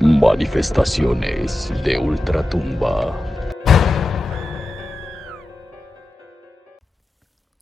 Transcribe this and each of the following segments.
Manifestaciones de Ultratumba.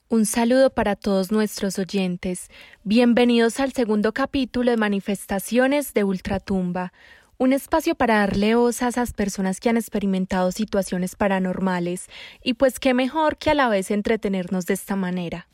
Un saludo para todos nuestros oyentes. Bienvenidos al segundo capítulo de Manifestaciones de Ultratumba, un espacio para darle voz a esas personas que han experimentado situaciones paranormales y pues qué mejor que a la vez entretenernos de esta manera.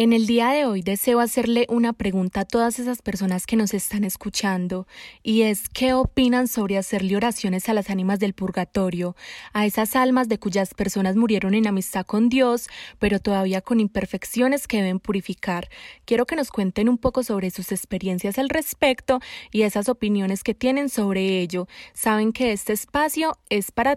En el día de hoy deseo hacerle una pregunta a todas esas personas que nos están escuchando y es ¿qué opinan sobre hacerle oraciones a las ánimas del purgatorio, a esas almas de cuyas personas murieron en amistad con Dios, pero todavía con imperfecciones que deben purificar? Quiero que nos cuenten un poco sobre sus experiencias al respecto y esas opiniones que tienen sobre ello. Saben que este espacio es para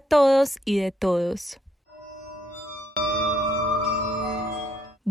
todos y de todos.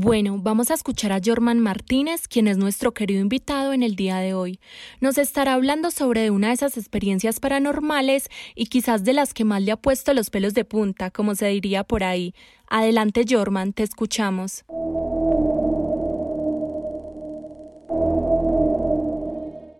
Bueno, vamos a escuchar a Jorman Martínez, quien es nuestro querido invitado en el día de hoy. Nos estará hablando sobre una de esas experiencias paranormales y quizás de las que más le ha puesto los pelos de punta, como se diría por ahí. Adelante, Jorman, te escuchamos.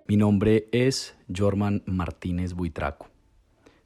Mi nombre es Jorman Martínez Buitraco.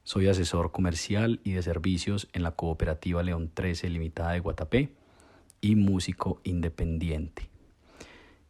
Soy asesor comercial y de servicios en la cooperativa León 13 Limitada de Guatapé y músico independiente.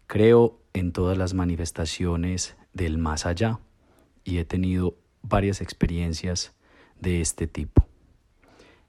Creo en todas las manifestaciones del más allá y he tenido varias experiencias de este tipo.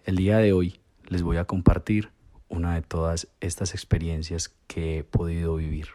El día de hoy les voy a compartir una de todas estas experiencias que he podido vivir.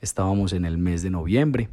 Estábamos en el mes de noviembre,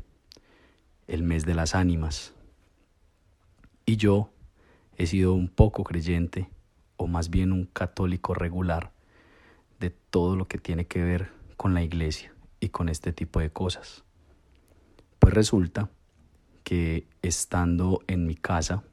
el mes de las ánimas, y yo he sido un poco creyente, o más bien un católico regular, de todo lo que tiene que ver con la iglesia y con este tipo de cosas. Pues resulta que estando en mi casa,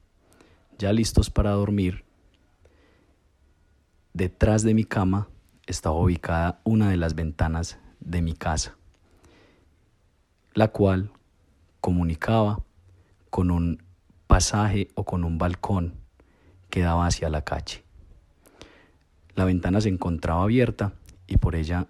ya listos para dormir, detrás de mi cama estaba ubicada una de las ventanas de mi casa, la cual comunicaba con un pasaje o con un balcón que daba hacia la calle. La ventana se encontraba abierta y por ella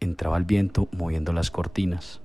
entraba el viento moviendo las cortinas.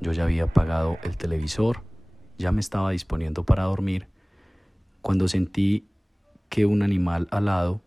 Yo ya había apagado el televisor, ya me estaba disponiendo para dormir, cuando sentí que un animal alado,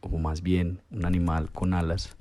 o más bien un animal con alas,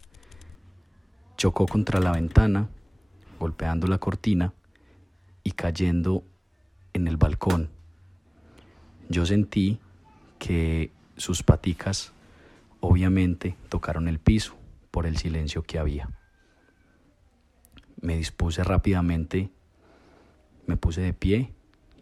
chocó contra la ventana, golpeando la cortina y cayendo en el balcón. Yo sentí que sus paticas obviamente tocaron el piso por el silencio que había. Me dispuse rápidamente, me puse de pie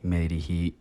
y me dirigí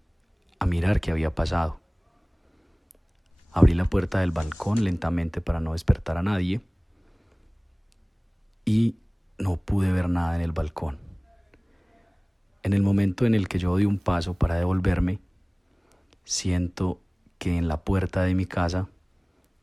a mirar qué había pasado. Abrí la puerta del balcón lentamente para no despertar a nadie y no pude ver nada en el balcón. En el momento en el que yo di un paso para devolverme, siento que en la puerta de mi casa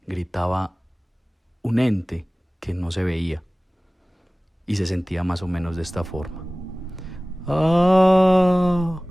gritaba un ente que no se veía y se sentía más o menos de esta forma. ¡Ah!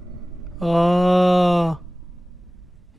¡Ah!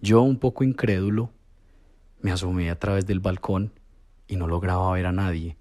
Yo, un poco incrédulo, me asomé a través del balcón y no lograba ver a nadie.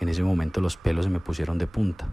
En ese momento los pelos se me pusieron de punta.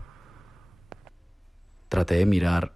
Traté de mirar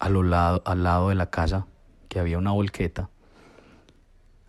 lado, al lado de la casa, que había una volqueta,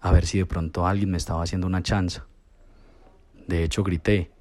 a ver si de pronto alguien me estaba haciendo una chanza. De hecho, grité,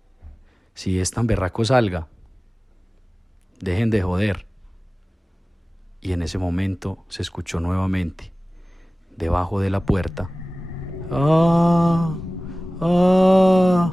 si es tan berraco salga, dejen de joder. Y en ese momento se escuchó nuevamente, debajo de la puerta, ¡Ah! ¡Ah!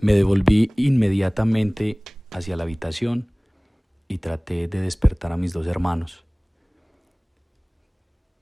Me devolví inmediatamente hacia la habitación y traté de despertar a mis dos hermanos,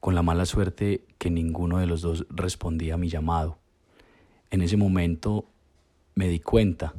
con la mala suerte que ninguno de los dos respondía a mi llamado. En ese momento me di cuenta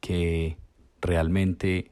que realmente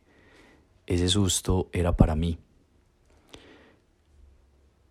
ese susto era para mí.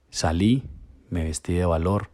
Salí, me vestí de valor,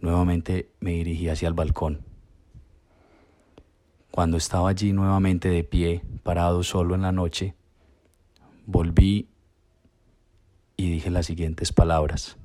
nuevamente me dirigí hacia el balcón. Cuando estaba allí nuevamente de pie, parado solo en la noche, volví y dije las siguientes palabras.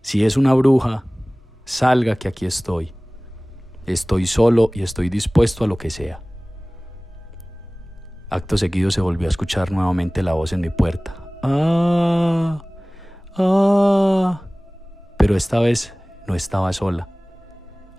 Si es una bruja, salga que aquí estoy. Estoy solo y estoy dispuesto a lo que sea. Acto seguido se volvió a escuchar nuevamente la voz en mi puerta. Ah, ah. Pero esta vez no estaba sola.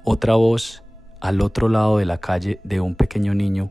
Otra voz al otro lado de la calle de un pequeño niño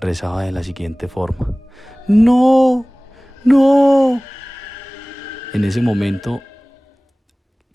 rezaba de la siguiente forma. No, no. En ese momento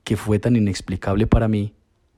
que fue tan inexplicable para mí,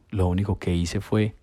lo único que hice fue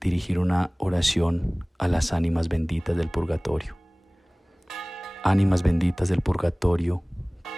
dirigir una oración a las ánimas benditas del purgatorio. Ánimas benditas del purgatorio,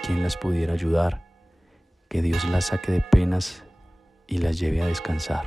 ¿quién las pudiera ayudar? Que Dios las saque de penas y las lleve a descansar.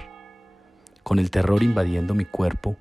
Con el terror invadiendo mi cuerpo,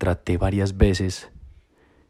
traté varias veces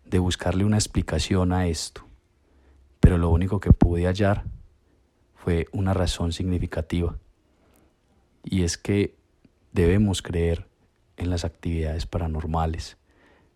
de buscarle una explicación a esto, pero lo único que pude hallar fue una razón significativa, y es que debemos creer en las actividades paranormales,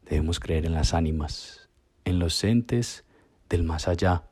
debemos creer en las ánimas, en los entes del más allá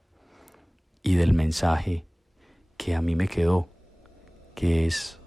y del mensaje que a mí me quedó, que es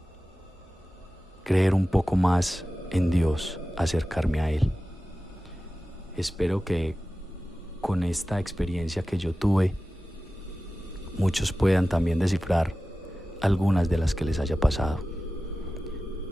creer un poco más en Dios, acercarme a Él. Espero que con esta experiencia que yo tuve, muchos puedan también descifrar algunas de las que les haya pasado.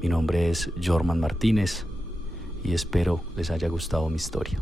Mi nombre es Jorman Martínez y espero les haya gustado mi historia.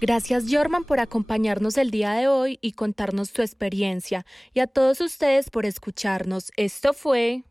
Gracias Jorman por acompañarnos el día de hoy y contarnos tu experiencia y a todos ustedes por escucharnos. Esto fue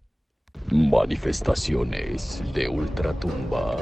Manifestaciones de Ultratumba.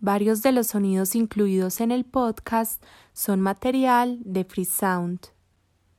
Varios de los sonidos incluidos en el podcast son material de Free Sound.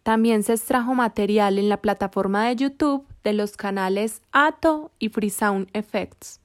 También se extrajo material en la plataforma de YouTube de los canales Ato y Free Sound Effects.